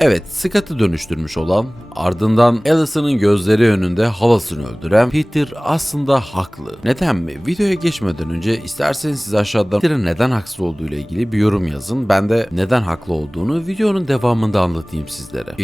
Evet, Scott'ı dönüştürmüş olan, ardından Allison'ın gözleri önünde halasını öldüren Peter aslında haklı. Neden mi? Videoya geçmeden önce isterseniz siz aşağıda Peter'ın neden haksız olduğu ile ilgili bir yorum yazın. Ben de neden haklı olduğunu videonun devamında anlatayım sizlere.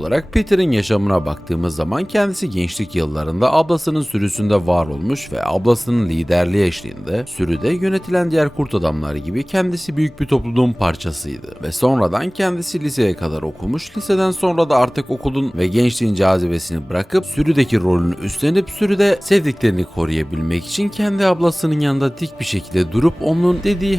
Olarak Peter'in yaşamına baktığımız zaman kendisi gençlik yıllarında ablasının sürüsünde var olmuş ve ablasının liderliği eşliğinde sürüde yönetilen diğer kurt adamlar gibi kendisi büyük bir topluluğun parçasıydı. Ve sonradan kendisi liseye kadar okumuş, liseden sonra da artık okulun ve gençliğin cazibesini bırakıp sürüdeki rolünü üstlenip sürüde sevdiklerini koruyabilmek için kendi ablasının yanında dik bir şekilde durup onun dediği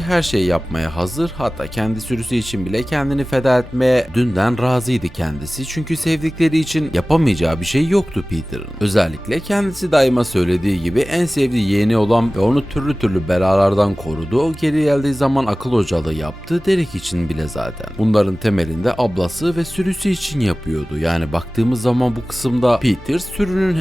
her şeyi yapmaya hazır hatta kendi sürüsü için bile kendini feda etmeye dünden razıydı kendisi çünkü sevdikleri için yapamayacağı bir şey yoktu Peter'ın. Özellikle kendisi daima söylediği gibi en sevdiği yeğeni olan ve onu türlü türlü belalardan korudu. Geri geldiği zaman akıl hocalığı yaptı Derek için bile zaten. Bunların temelinde ablası ve sürüsü için yapıyordu. Yani baktığımız zaman bu kısımda Peter sürünün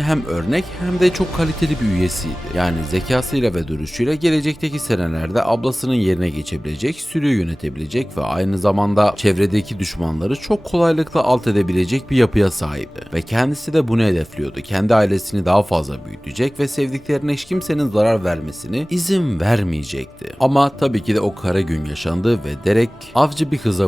hem örnek hem de çok kaliteli bir üyesiydi. Yani zekasıyla ve duruşuyla gelecekteki senelerde ablasının yerine geçebilecek, sürüyü yönetebilecek ve aynı zamanda çevredeki düşmanları çok kolaylıkla alt edebilecek bir yapıya sahipti. Ve kendisi de bunu hedefliyordu. Kendi ailesini daha fazla büyütecek ve sevdiklerine hiç kimsenin zarar vermesini izin vermeyecekti. Ama tabii ki de o kara gün yaşandı ve Derek avcı bir kıza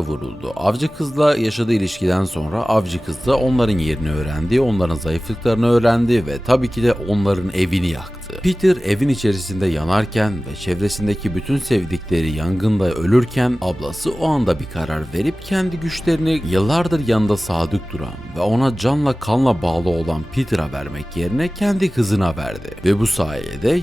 vuruldu. Avcı kızla yaşadığı ilişkiden sonra avcı kız da onların yerini öğrendi, onların zayıflıklarını öğrendi ve tabii ki de onların evini yaktı. Peter evin içerisinde yanarken ve çevresindeki bütün sevdikleri yangında ölürken ablası o anda bir karar verip kendi güçlerini yıllardır yanında sadık duran ve ona canla kanla bağlı olan Peter'a vermek yerine kendi kızına verdi. Ve bu sayede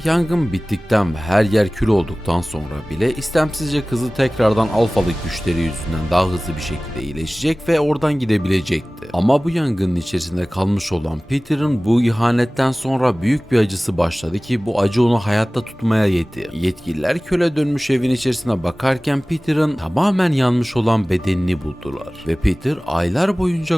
yangın bittikten ve her yer kül olduktan sonra bile istemsizce kızı tekrardan alfalık güçleri yüzünden daha hızlı bir şekilde iyileşecek ve oradan gidebilecekti. Ama bu yangının içerisinde kalmış olan Peter'ın bu ihanetten sonra büyük bir acısı başladı ki bu acı onu hayatta tutmaya yetti. Yetkililer köle dönmüş evin içerisine bakarken Peter'ın tamamen yanmış olan bedenini buldular. Ve Peter aylar boyunca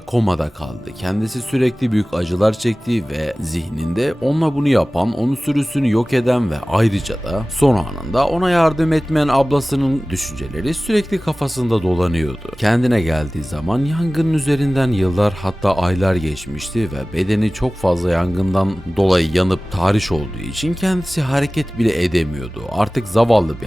komada kaldı. Kendisi sürekli büyük acılar çekti ve zihninde onunla bunu yapan, onun sürüsünü yok eden ve ayrıca da son anında ona yardım etmeyen ablasının düşünceleri sürekli kafasında dolanıyordu. Kendine geldiği zaman yangının üzerinden yıllar hatta aylar geçmişti ve bedeni çok fazla yangından dolayı yanıp tahriş olduğu için kendisi hareket bile edemiyordu. Artık zavallı bir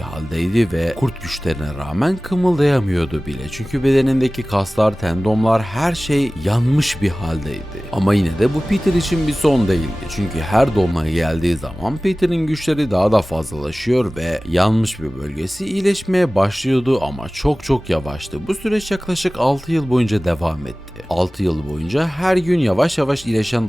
haldeydi ve kurt güçlerine rağmen kımıldayamıyordu bile. Çünkü bedenindeki kaslar, tendonlar her şey yanmış bir haldeydi. Ama yine de bu Peter için bir son değildi. Çünkü her dolunay geldiği zaman Peter'in güçleri daha da fazlalaşıyor ve yanmış bir bölgesi iyileşmeye başlıyordu ama çok çok yavaştı. Bu süreç yaklaşık 6 yıl boyunca devam etti. 6 yıl boyunca her gün yavaş yavaş iyileşen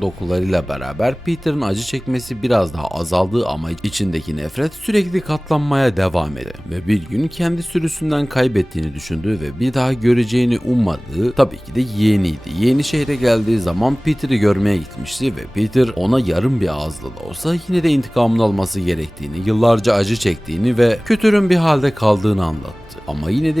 dokularıyla beraber Peter'ın acı çekmesi biraz daha azaldı ama içindeki nefret sürekli katlanmaya devam etti. Ve bir gün kendi sürüsünden kaybettiğini düşündüğü ve bir daha göreceğini ummadığı tabii ki de yeğeniydi. Yeğeni şehre geldiği zaman Peter'ı görmeye gitmişti ve Peter ona yarım bir ağızlı da olsa yine de intikamını alması gerektiğini, yıllarca acı çektiğini ve kötürüm bir halde kaldığını anlattı. Ama yine de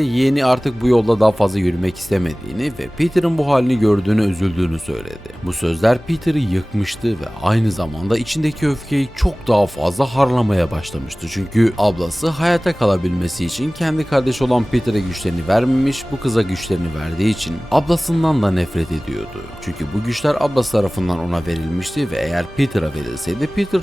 yeğeni artık bu yolda daha fazla yürümek istemediğini ve Peter'ın bu halini gördüğünü üzüldüğünü söyledi. Bu sözler Peter'ı yıkmıştı ve aynı zamanda içindeki öfkeyi çok daha fazla harlamaya başlamıştı. Çünkü ablası hayata kalabilmesi için kendi kardeşi olan Peter'e güçlerini vermemiş, bu kıza güçlerini verdiği için ablasından da nefret ediyordu. Çünkü bu güçler ablası tarafından ona verilmişti ve eğer Peter'a verilseydi Peter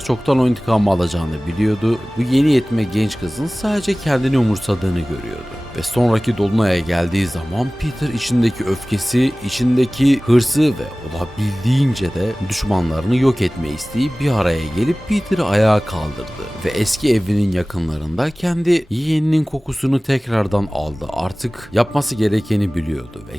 çoktan o intikamı alacağını biliyordu. Bu yeni yetme genç kızın sadece kendini umursadığını görüyordu. Ve sonraki Dolunay'a geldiği zaman Peter içindeki öfkesi, içindeki hırsı ve olabildiğince de düşmanlarını yok etme isteği bir araya gelip Peter'ı ayağa kaldırdı. Ve eski evinin yakınlarında kendi yeğeninin kokusunu tekrardan aldı. Artık yapması gerekeni biliyordu ve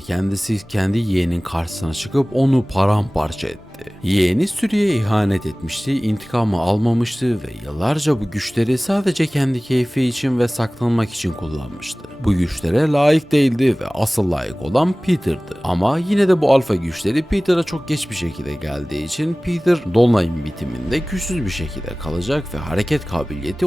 kendisi kendi yeğenin karşısına çıkıp onu paramparça etti etti. Yeğeni Suriye ihanet etmişti, intikamı almamıştı ve yıllarca bu güçleri sadece kendi keyfi için ve saklanmak için kullanmıştı. Bu güçlere layık değildi ve asıl layık olan Peter'dı. Ama yine de bu alfa güçleri Peter'a çok geç bir şekilde geldiği için Peter Dolunay'ın bitiminde güçsüz bir şekilde kalacak ve hareket kabiliyeti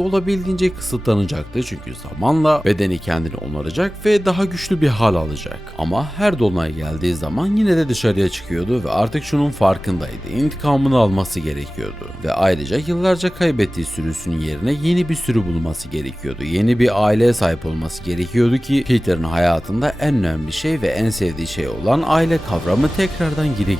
olabildiğince kısıtlanacaktı çünkü zamanla bedeni kendini onaracak ve daha güçlü bir hal alacak. Ama her Dolunay geldiği zaman yine de dışarıya çıkıyordu ve artık şunun farkında farkındaydı. İntikamını alması gerekiyordu. Ve ayrıca yıllarca kaybettiği sürüsünün yerine yeni bir sürü bulması gerekiyordu. Yeni bir aileye sahip olması gerekiyordu ki Peter'ın hayatında en önemli şey ve en sevdiği şey olan aile kavramı tekrardan geri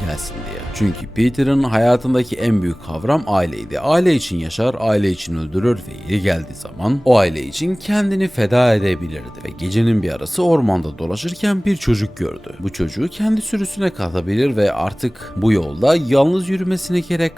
gelsin diye. Çünkü Peter'ın hayatındaki en büyük kavram aileydi. Aile için yaşar, aile için öldürür ve yeri geldiği zaman o aile için kendini feda edebilirdi. Ve gecenin bir arası ormanda dolaşırken bir çocuk gördü. Bu çocuğu kendi sürüsüne katabilir ve artık bu yolda yalnız yürümesine gerek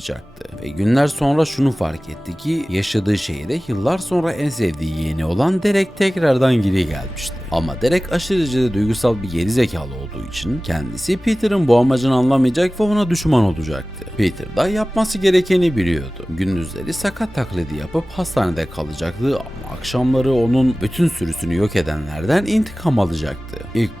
kalmayacaktı. Ve günler sonra şunu fark etti ki yaşadığı şehirde yıllar sonra en sevdiği yeğeni olan Derek tekrardan geri gelmişti. Ama Derek aşırı derecede duygusal bir gerizekalı olduğu için kendisi Peter'ın bu amacını anlamayacak ve ona düşman olacaktı. Peter da yapması gerekeni biliyordu. Gündüzleri sakat taklidi yapıp hastanede kalacaktı ama akşamları onun bütün sürüsünü yok edenlerden intikam alacaktı. İlk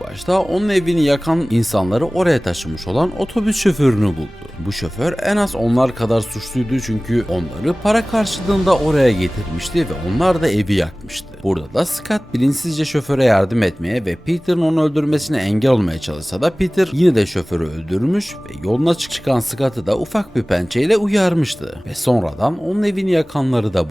başta onun evini yakan insanları oraya taşımış olan otobüs şoförünü buldu. Bu şoför en az onlar kadar suçluydu çünkü onları para karşılığında oraya getirmişti ve onlar da evi yakmıştı. Burada da Scott bilinçsizce şoföre yardım etmeye ve Peter'ın onu öldürmesine engel olmaya çalışsa da Peter yine de şoförü öldürmüş ve yoluna çık- çıkan Scott'ı da ufak bir pençeyle uyarmıştı. Ve sonradan onun evini yakanları da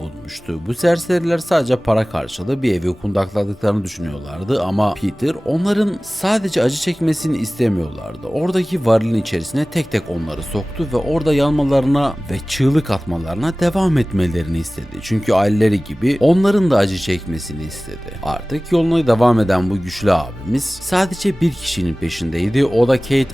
bulmuştu. Bu serseriler sadece para karşılığı bir evi kundakladıklarını düşünüyorlardı ama Peter onların sadece acı çekmesini istemiyorlardı. Oradaki varilin içerisine tek tek onları soktu ve orada yanmalarına ve çığlık atmalarına devam etmelerini istedi. Çünkü aileleri gibi onların da acı çekmesini istedi. Artık yoluna devam eden bu güçlü abimiz sadece bir kişinin peşindeydi. O da Kate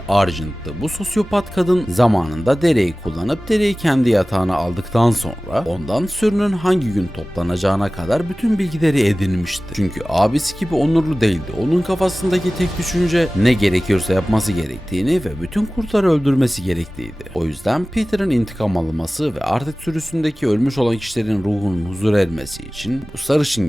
Argent'tı. Bu sosyopat kadın zamanında dereyi kullanıp dereyi kendi yatağına aldıktan sonra ondan sürünün hangi gün toplanacağına kadar bütün bilgileri edinmişti. Çünkü abisi gibi onurlu değildi. Onun kafasındaki tek düşünce ne gerekiyorsa yapması gerektiğini ve bütün kurtları öldürmesi gerektiğiydi. O yüzden Peter'ın intikam alması ve artık sürüsündeki ölmüş olan kişilerin ruhunun huzur ermesi için bu sarışın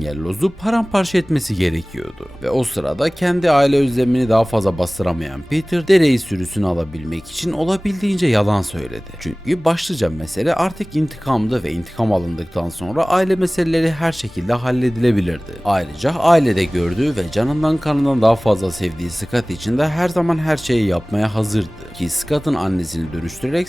yellozu paramparça etmesi gerekiyordu. Ve o sırada kendi aile özlemini daha fazla bastıramayan Peter dereyi sürüsünü alabilmek için olabildiğince yalan söyledi. Çünkü başlıca mesele artık intikamdı ve intikam alındıktan sonra aile meseleleri her şekilde halledilebilirdi. Ayrıca ailede gördüğü ve canından kanından daha fazla sevdiği Scott için de her zaman her şeyi yapmaya hazırdı. Ki Scott'ın annesini dönüştürerek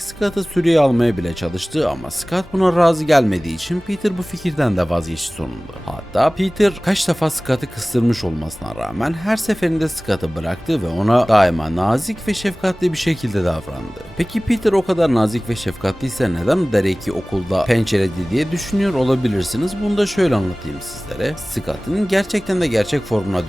Scott'ı sürüye almaya bile çalıştı ama Scott buna razı gelmediği için Peter bu fikirden de vazgeçti sonunda. Hatta Peter kaç defa Scott'ı kıstırmış olmasına rağmen her seferinde Scott'ı bıraktı ve ona daima nazik ve şefkatli bir şekilde davrandı. Peki Peter o kadar nazik ve şefkatliyse neden Derek'i okulda pençeledi diye düşünüyor olabilirsiniz. Bunu da şöyle anlatayım sizlere. Scott'ın gerçekten de gerçek formuna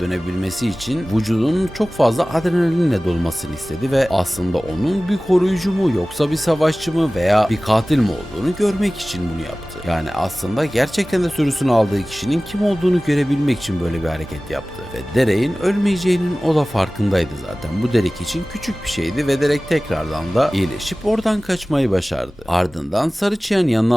dönebilmesi için vücudunun çok fazla adrenalinle dolmasını istedi ve aslında onun bir koruyucu mu yoksa bir savaşçı mı veya bir katil mi olduğunu görmek için bunu yaptı. Yani aslında gerçekten de sürüsünü aldığı kişinin kim olduğunu görebilmek için böyle bir hareket yaptı. Ve Derek'in ölmeyeceğinin o da farkındaydı zaten. Bu Derek için küçük bir şeydi ve Derek tekrardan da iyileşip oradan kaçmayı başardı. Ardından Sarı Çıyan yanına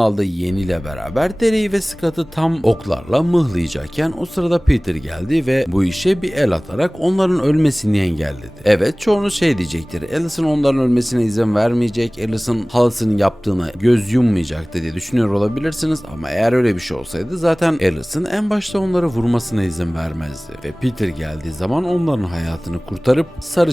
aldığı yeğeniyle beraber Derek'i ve Scott'ı tam oklarla mıhlayacakken o sırada Peter geldi ve bu işe bir el atarak onların ölmesini engelledi. Evet çoğunuz şey diyecektir. Alice'ın onların ölmesine izin vermeyecek, Alice'ın halasının yaptığını göz yummayacaktı diye düşünüyor olabilirsiniz ama eğer öyle bir şey olsaydı zaten Alice'ın en başta onları vurmasına izin vermezdi. Ve Peter geldiği zaman onların hayatını kurtarıp sarı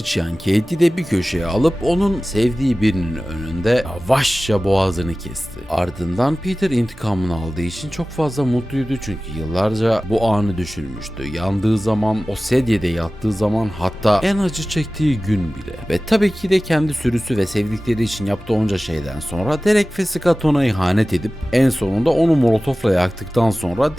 çıyan Kate'i de bir köşeye alıp onun sevdiği birinin önünde yavaşça boğazını kesti. Ardından Peter intikamını aldığı için çok fazla mutluydu çünkü yıllarca bu anı düşünmüştü. Yandığı zaman, o sedyede yattığı zaman hatta en acı çektiği gün bile. Ve tabii ki de kendi sürüsü ve sevdikleri için yaptığı onca şeyden sonra Derek ve Scott ihanet edip en sonunda onu molotofla yaktıktan sonra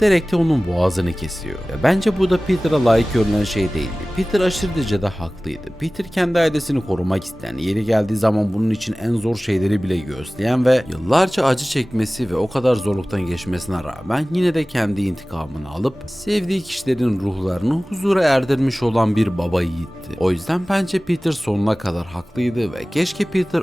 Derek de onun boğazını kesiyor. Ve bence bu da Peter'a layık görülen şey değildi. Peter aşırı derecede haklıydı. Peter kendi ailesini korumak isteyen, yeri geldiği zaman bunun için en zor şeyleri bile göğüsleyen ve yıllarca acı çekmesi ve o kadar zorluktan geçmesine rağmen yine de kendi intikamını alıp sevdiği kişilerin ruhlarını huzura erdirmiş olan bir baba yiğitti. O yüzden bence Peter sonuna kadar haklıydı ve keşke Peter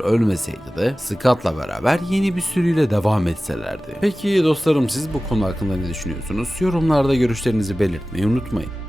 ölmeseydi de Scott'la beraber yeni bir sürüyle devam etselerdi. Peki dostlarım siz bu konu hakkında ne düşünüyorsunuz? Yorumlarda görüşlerinizi belirtmeyi unutmayın.